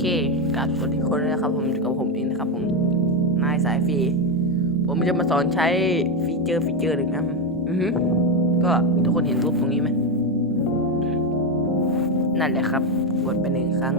เคกับสวัสดีคนนะครับ ผมกับผมเองนะครับ ผมนายสายฟรีผมจะมาสอนใช้ฟีเจอร์ฟีเจอร์หนึ่งนะอือฮึก็ทุกคนเห็นรูปตรงนี้ไหมนั่นแหละครับกดไปหนึ่งครั้ง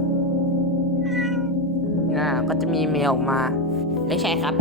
น่าก็จะมีเมลออกมาไม่ใช่ครับ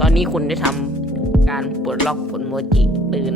ตอนนี้คุณได้ทำการปลดล็อกผลโมจิตื่น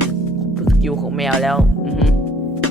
สกิลของแมวแล้ว อือฮึ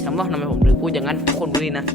ถามว่าทำไมผมถึงพูดอย่างนั้นทุกคนรู้ดีนะ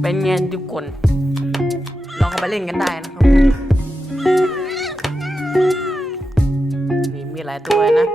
เป็นไงทุกคน ลองเข้าไปเล่นกันได้นะครับ นี่มีหลายตัวนะ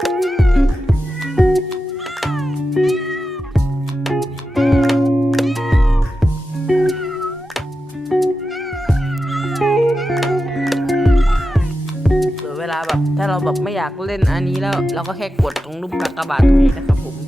เวลาแบบถ้าเราแบบไม่อยากเล่นอันนี้แล้ว เราก็แค่กดตรงรูปกากบาทตรงนี้นะครับผม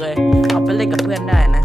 เลย เอาไปเล่นกับเพื่อนได้นะ